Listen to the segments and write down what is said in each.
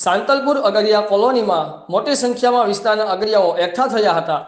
સાંતલપુર અગરિયા કોલોનીમાં મોટી સંખ્યામાં વિસ્તારના અગરિયાઓ એકઠા થયા હતા,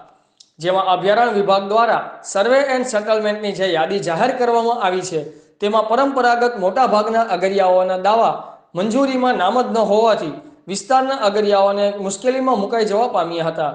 જેમાં અભયારણ્ય વિભાગ દ્વારા સર્વે એન્ડ સેટલમેન્ટની જે યાદી જાહેર કરવામાં આવી છે, તેમાં પરંપરાગત મોટાભાગના અગરિયાઓના દાવા મંજૂરીમાં નામ જ ન હોવાથી વિસ્તારના અગરિયાઓને મુશ્કેલીમાં મુકાઈ જવા પામ્યા હતા.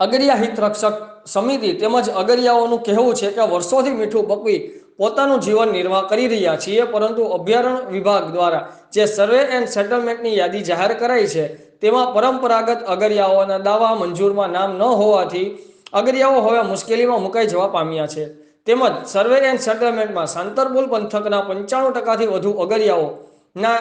અગરિયા હિત રક્ષક સમિતિ તેમજ અગરિયાઓનું કહેવું છે કે વર્ષોથી મીઠું પકવી પોતાનું જીવન નિર્વાહ કરી રહ્યા છીએ, પરંતુ અભયારણ્ય વિભાગ દ્વારા જે સર્વે એન્ડ સેટલમેન્ટની યાદી જાહેર કરાઈ છે, તેમાં પરંપરાગત અગરિયાઓના દાવા મંજૂરમાં નામ ન હોવાથી અગરિયાઓ હવે મુશ્કેલીમાં મુકાઈ જવા પામ્યા છે. તેમજ સર્વે એન્ડ સેટલમેન્ટમાં સાંતરપુલ પંથકના પંચાણું ટકાથી વધુ અગરિયાઓ ના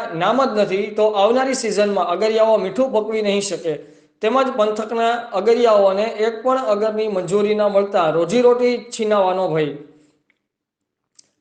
નામ જ નથી, તો આવનારી સિઝનમાં અગરિયાઓ મીઠું પકવી નહીં શકે. તેમજ પંથકના અગરિયાઓને એક પણ અગરની મંજૂરી ન મળતા રોજીરોટી છીનાવાનો ભય.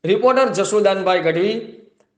Reporter Jasudanbhai Gadhvi,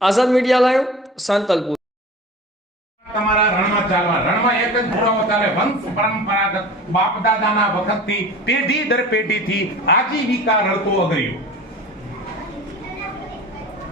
Azad media live, Santalpur. એક જ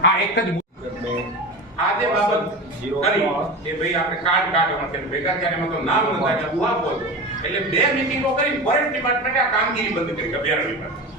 આ એક જ આજે બાબત ભેગા થયા એમાં બે મીટિંગો કરી ફોરેસ્ટ ડિપાર્ટમેન્ટે આ કામગીરી બંધ કરી અભયારણ્ય વિભાગ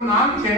નામ છે?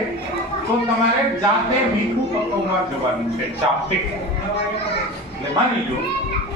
તો તમારે જાતે મીઠું પકવવા જવાનું છે જાતે એટલે માની લો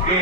કે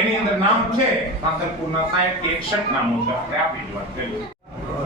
એની અંદર નામ છે સાંતરપુરના સાહેબ, કે એકસઠ નામો છે, આપણે આપી દેવા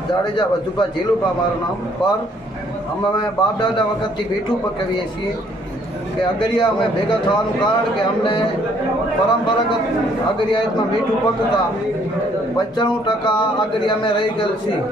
જાડેજા વજુભા જીલુભા મારું નામ પર અમે બાપ દાદા વખતથી મીઠું પકવીએ છીએ. કે અગરિયા અમે ભેગા થવાનું કારણ કે અમને પરંપરાગત અગરિયામાં મીઠું પકતા પંચાણું ટકા અગરિયા અમે રહી ગયેલ છીએ,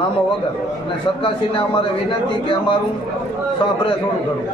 નામો વગર. અને સરકારશ્રીને અમારે વિનંતી કે અમારું સાંભળે થોડું ઘણું.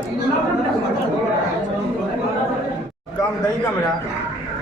ગામ થઈ ગામડા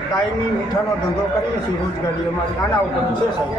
કાયમી મીઠાનો ધંધો કરીએ છીએ રોજગારી. અમારી આના ઉપર છે. સાહેબ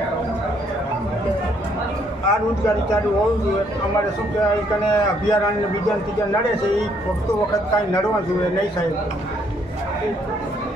આ રોજગારી ચાલુ હોવી જોઈએ. અમારે શું કહેવાય કને અભયારણ્ય બીજા ત્રીજા નડે છે એ વખતો વખત કાંઈ નડવા જોઈએ નહીં સાહેબ.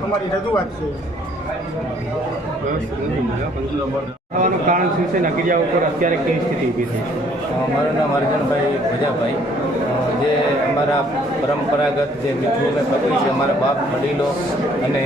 અમારી રજૂઆત છે. થવાનું કારણ શું છે નગરિયા ઉપર અત્યારે કેવી સ્થિતિ ઊભી થઈ છે? મારું નામ અર્જુનભાઈ ભજાભાઈ. જે અમારા પરંપરાગત જે મીઠું અમે પકડી છે અમારા બાપ વડીલો અને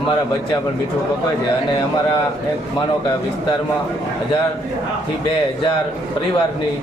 અમારા બચ્ચા પણ મીઠું પકવે છે અને અમારા એક માનો કે વિસ્તારમાં હજારથી બે હજાર પરિવારની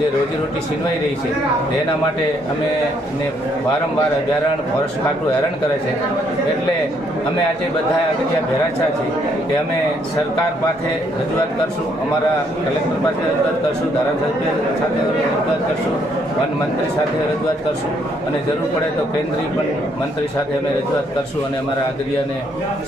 જે રોજીરોટી છીનવાઈ રહી છે, એના માટે અમે ને વારંવાર અભ્યારણ ફોરેસ્ટ ખાતું હેરાન કરે છે. એટલે અમે આજે બધા આગળ ભેરાછા છીએ કે અમે સરકાર પાસે રજૂઆત કરશું, અમારા કલેક્ટર પાસે રજૂઆત કરશું, ધારાસભ્ય સાથે રજૂઆત કરશું, વન મંત્રી સાથે રજૂઆત કરશું અને જરૂર પડે તો કેન્દ્રીય પણ મંત્રી સાથે અમે રજૂઆત કરશું અને અમારા આગરિયાને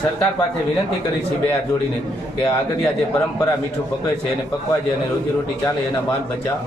સરકાર પાસે વિનંતી કરી છે બે હાથ જોડીને કે આગળિયા જે પરંપરા મીઠું પકવે છે, એને પકવા જે અને રોજીરોટી ચાલે, એના બાલ બચ્ચા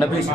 નભી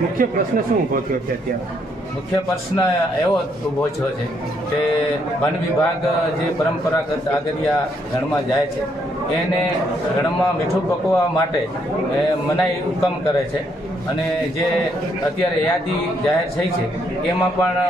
મુખ્ય પ્રશ્ન શું ઊભો થયો છે અત્યારે? મુખ્ય પ્રશ્ન એવો ઊભો થયો છે કે વન વિભાગ જે પરંપરાગત આગરિયા રણમાં જાય છે, એને રણમાં મીઠું પકવવા માટે મનાઈ હુકમ કરે છે. અને જે અત્યારે યાદી જાહેર થઈ છે, એમાં પણ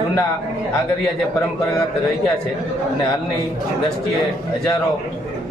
જૂના આગરિયા જે પરંપરાગત રહી ગયા છે, અને હાલની દ્રષ્ટિએ હજારો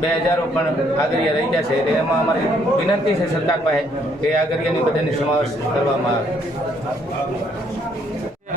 બે હજારો પણ આગરિયા રહી ગયા છે. એમાં અમારી વિનંતી છે સરકાર પાસે કે આગરિયાની બધાને સમાવેશ કરવામાં આવે.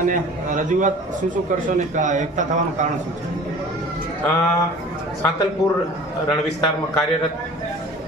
અને રજૂઆત શું શું કરશો ને કા- એકતા થવાનું કારણ શું છે? સાંતલપુર રણ વિસ્તારમાં કાર્યરત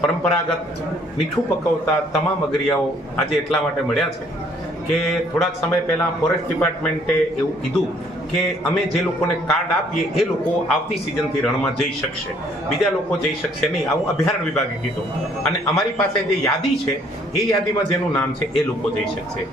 પરંપરાગત મીઠું પકવતા તમામ અગરિયાઓ આજે એટલા માટે મળ્યા છે કે થોડાક સમય પહેલાં ફોરેસ્ટ ડિપાર્ટમેન્ટે એવું કીધું કે અમે જે લોકોને કાર્ડ આપીએ, એ લોકો આવતી સિઝનથી રણમાં જઈ શકશે. બીજા લોકો જઈ શકશે નહીં. આવું અભયારણ્ય વિભાગે કીધું. અને અમારી પાસે જે યાદી છે, એ યાદીમાં જેનું નામ છે, એ લોકો જઈ શકશે.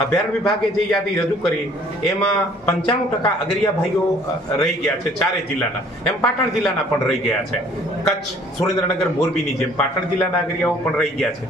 અ, અભયારણ્ય વિભાગે જે યાદી રજૂ કરી એમાં પંચાણું ટકા અગરિયા ભાઈઓ રહી ગયા છે ચારે જિલ્લાના. એમ પાટણ જિલ્લાના પણ રહી ગયા છે. કચ્છ સુરેન્દ્રનગર મોરબીની જેમ પાટણ જિલ્લાના અગરિયાઓ પણ રહી ગયા છે.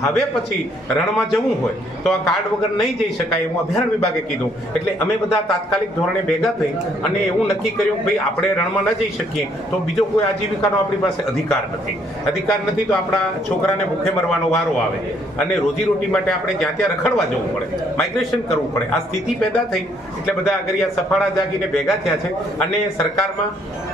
હવે પછી રણમાં જવું હોય તો આ કાર્ડ વગર નહીં જઈ શકાય એવું અભ્યારણ વિભાગે કીધું. એટલે અમે બધા તાત્કાલિક ધોરણે ભેગા થઈ અને એવું નક્કી કર્યું કે ભાઈ આપણે રણમાં ન જઈ શકીએ તો બીજો કોઈ આજીવિકાનો આપણી પાસે અધિકાર નથી. અધિકાર નથી તો આપણા છોકરાને ભૂખે મરવાનો વારો આવે. અને રોજીરોટી માટે આપણે જ્યાં ત્યાં રખડવા જવું. પડે માઇગ્રેશન કરવું પડે. આ સ્થિતિ પેદા થઈ. એટલે બધા આગરિયા સફાળા જાગીને ભેગા થયા છે. અને સરકારમાં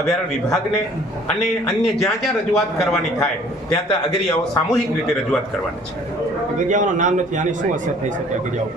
અભયારણ્ય વિભાગને અને અન્ય જ્યાં જ્યાં રજૂઆત કરવાની થાય ત્યાં ત્યાં અગરિયાઓ સામૂહિક રીતે રજૂઆત કરવાની છે. અગરિયાઓનું નામ નથી. આની શું અસર થઈ શકે અગરિયાઓ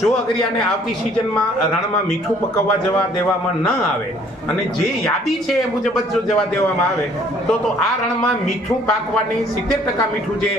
જો અગરિયાને આવતી સિઝનમાં રણમાં મીઠું પકવવા જવા દેવામાં ન આવે અને જે યાદી છે એ મુજબ જ જો જવા દેવામાં આવે તો તો આ રણમાં મીઠું પાકવાની સિત્તેર ટકા મીઠું જે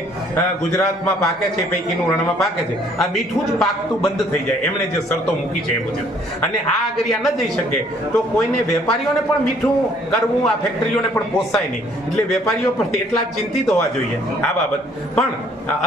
ગુજરાતમાં પાકે છે પૈકીનું રણમાં પાકે છે. આ મીઠું જ પાકતું બંધ થઈ જાય. એમણે જે શરતો મૂકી છે એ મુજબ. અને આ અગરિયા ન જઈ શકે તો કોઈને વેપારીઓને પણ મીઠું કરવું, આ ફેક્ટરીઓને પણ પોસાય નહીં. એટલે વેપારીઓ પણ એટલા ચિંતિત હોવા જોઈએ આ બાબત. પણ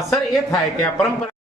અસર એ થાય કે આ પરંપરા